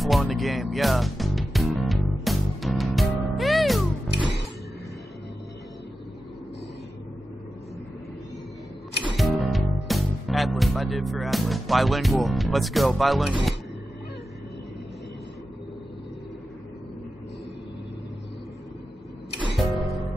flow in the game. Yeah. Adlib, I did for Adlib. Bilingual. Let's go, bilingual.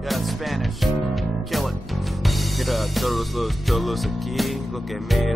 Yeah, Spanish. Kill it. Mira, todos los todos aquí, lo que me.